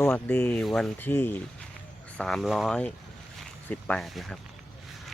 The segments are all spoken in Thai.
สวัสดีวันที่ 318 นะครับ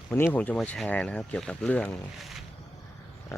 วันนี้ผมจะมาแชร์นะครับ เกี่ยวกับเรื่องเอ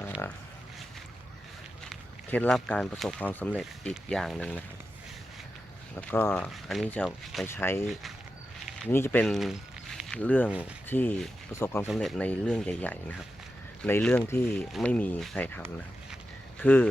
เคล็ดลับการประสบความสำเร็จอีกอย่างหนึ่งนะครับ แล้วก็อันนี้จะไปใช้นนี่จะเป็นเรื่องที่ประสบความสำเร็จในเรื่องใหญ่ ๆ นะครับ ในเรื่องที่ไม่มีใครทำนะคคือ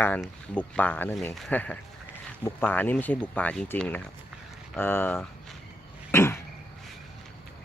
การบุกป่านั่นเอง บุกป่านี่ไม่ใช่บุกป่าจริง ๆ นะครับเอ่อ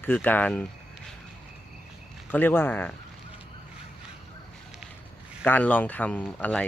คือการเขาเรียกว่า การลองทำอะไร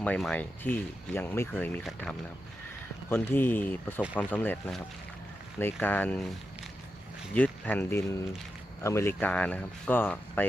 ใหม่ ๆ ที่ยังไม่เคยมีใครทำนะครับ คนที่ประสบความสำเร็จนะครับ ในการยึดแผ่นดินอเมริกานะครับ ก็ไป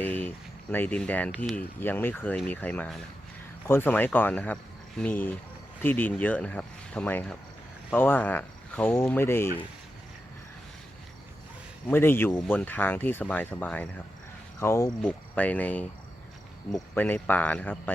ในดินแดนที่ยังไม่เคยมีใครมานะคนสมัยก่อนนะครับ มี ที่ดินเยอะนะครับทำไมครับ เพราะว่าเขาไม่ได้ ไม่ได้อยู่บนทางที่สบายๆนะครับเขาบุกไปในบุกไปในป่านะครับ ไป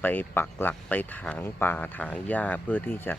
ไปปักหลักไปถางป่าถางหญ้าเพื่อที่จะ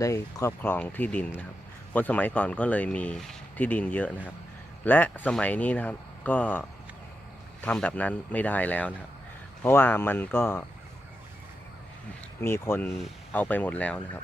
ได้ครอบครองที่ดินนะครับ คนสมัยก่อนก็เลยมีที่ดินเยอะนะครับ และสมัยนี้นะครับก็ทำแบบนั้นไม่ได้แล้วนะครับ เพราะว่ามันก็ มีคนเอาไปหมดแล้วนะครับ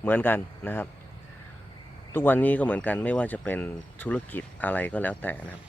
เหมือนกันนะครับ ทุกวันนี้ก็เหมือนกันไม่ว่าจะเป็นธุรกิจอะไรก็แล้วแต่นะครับ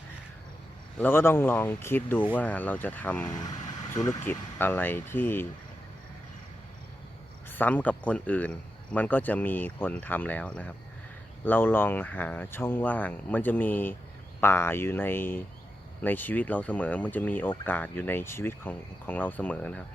เราก็ต้องลองคิดดูว่าเราจะทำธุรกิจอะไรที่ ซ้ำกับคนอื่น มันก็จะมีคนทำแล้วนะครับ เราลองหาช่องว่าง มันจะมีป่าอยู่ในในชีวิตเราเสมอ มันจะมีโอกาสอยู่ในชีวิตของของเราเสมอนะครับ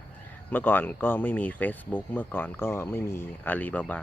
เมื่อก่อนก็ไม่มี Facebook เมื่อก่อนก็ไม่มีอาลีบาบา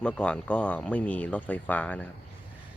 เมื่อก่อนก็ไม่มีรถไฟฟ้านะครับ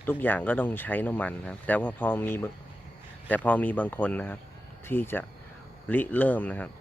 ทุกอย่างก็ต้องใช้น้ำมันนะครับ แต่ว่าพอมีบแต่พอมีบางคนนะครับ ที่จะริเริ่มนะครับ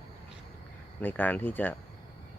ในการที่จะ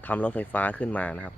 ทำรถไฟฟ้าขึ้นมานะครับ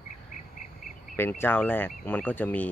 เป็นเจ้าแรกมันก็จะมี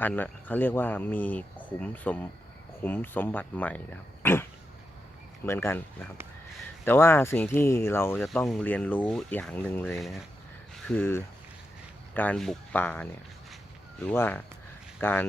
อันเขาเรียกว่ามีขุมสมขุมสมบัติใหม่นะครับ เหมือนกันนะครับ แต่ว่าสิ่งที่เราจะต้องเรียนรู้อย่างหนึ่งเลยนะครับคือการบุกป่าเนี่ยหรือว่าการ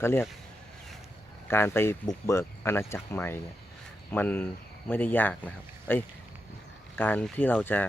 ก็เรียกการไปบุกเบิกอาณาจักรใหม่เนี่ยมันไม่ได้ยากนะครับเอ้ยการที่เราจะ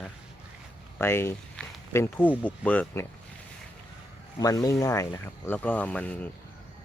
ไปเป็นผู้บุกเบิกเนี่ยมันไม่ง่ายนะครับ แล้วก็มัน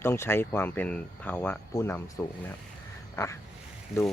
ต้องใช้ความเป็นภาวะผู้นำสูงนะครับอะดู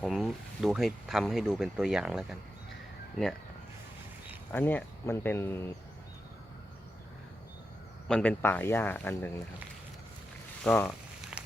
ผมดูให้ทำให้ดูเป็นตัวอย่างแล้วกัน เนี่ย อันเนี้ยมันเป็น มันเป็นป่าหญ้าอันหนึ่งนะครับ ก็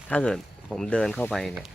ถ้าเกิดผมเดินเข้าไปเนี่ย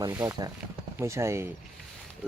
มันก็จะไม่ใช่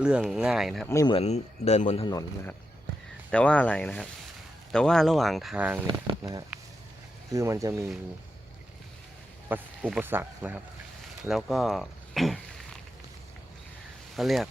เรื่องง่ายนะครับ ไม่เหมือนเดินบนถนนนะครับ แต่ว่าอะไรนะครับ แต่ว่าระหว่างทางเนี่ยนะฮะคือมันจะมีอุปสรรคนะครับ แล้วก็ เขาเรียก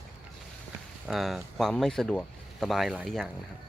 ความไม่สะดวกสบายหลายอย่างนะครับ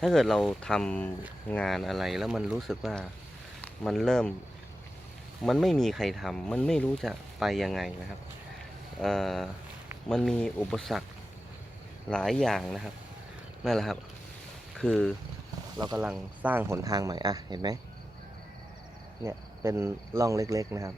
ถ้าเกิดเราทำงานอะไรแล้วมันรู้สึกว่ามันเริ่มมันไม่มีใครทำมันไม่รู้จะไปยังไงนะครับมันมีอุปสรรคหลายอย่างนะครับนั่นแหละครับ คือเรากำลังสร้างหนทางใหม่อะเห็นไหมเนี่ยเป็นร่องเล็กๆนะครับ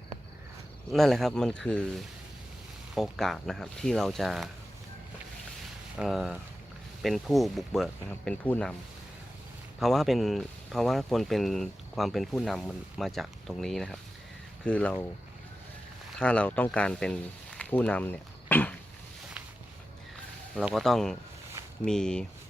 นั่นแหละครับมันคือ โอกาสนะครับที่เราจะเเป็นผู้บุกเบิกนะครับเป็นผู้นำภาะวะเป็นภาะวะคนเป็นความเป็นผู้นำมันมาจากตรงนี้นะครับ คือเราถ้าเราต้องการเป็นผู้นำเนี่ย เราก็ต้องมี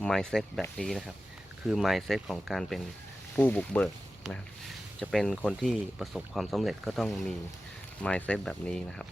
mindset แบบนี้นะครับ คือ mindset ของการเป็นผู้บุกเบิกนะครับจะเป็นคนที่ประสบความสำเร็จก็ต้องมี mindset แบบนี้นะครับ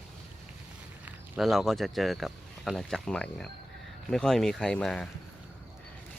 แล้วเราก็จะเจอกับอาณาจักรใหม่นะครับ ไม่ค่อยมีใครมา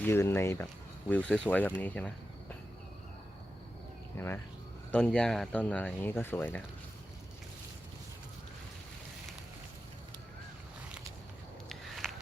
ยืนในแบบวิวสวยๆแบบนี้ใช่ไหมเห็นไหมต้นหญ้าต้นอะไรอย่างนี้ก็สวยนะ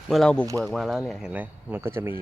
เมื่อเราบุกเบิกมาแล้วเนี่ยเห็นไหมมันก็จะมี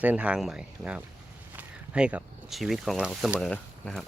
เส้นทางใหม่นะครับ ให้กับชีวิตของเราเสมอนะครับ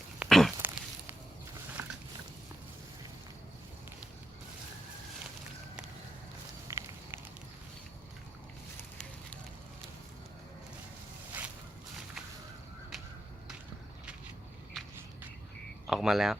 ออกมาแล้ว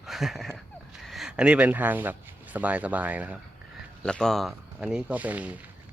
อันนี้เป็นทางแบบสบายๆนะครับ แล้วก็อันนี้ก็เป็น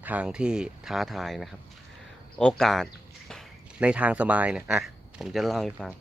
ทางที่ท้าทายนะครับ โอกาสในทางสบายเนี่ยอะผมจะเล่าให้ฟัง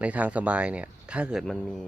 ในทางสบายเนี่ย ถ้าเกิดมันมี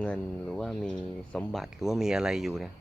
เงินหรือว่ามีสมบัติหรือว่ามีอะไรอยู่เนี่ย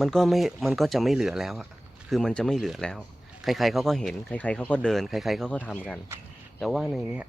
มันก็ไม่ มันก็จะไม่เหลือแล้วอะคือมันจะไม่เหลือแล้ว ใครๆเขาก็เห็น ใครๆเขาก็เดิน ใครๆเขาก็ทำกัน แต่ว่าในเนี้ย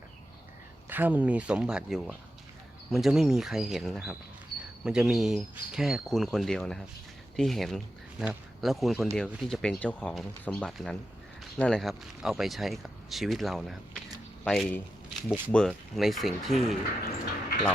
ถ้ามันมีสมบัติอยู่อะ มันจะไม่มีใครเห็นนะครับ มันจะมีแค่คุณคนเดียวนะครับ ที่เห็นนะครับ แล้วคุณคนเดียวที่จะเป็นเจ้าของสมบัตินั้น นั่นแหละครับ เอาไปใช้กับชีวิตเรานะครับ ไปบุกเบิกในสิ่งที่เรา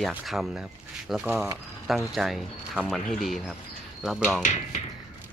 อยากทำนะครับ แล้วก็ตั้งใจทำมันให้ดีนะครับ รับรอง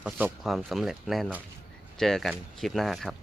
ประสบความสำเร็จแน่นอน เจอกันคลิปหน้าครับ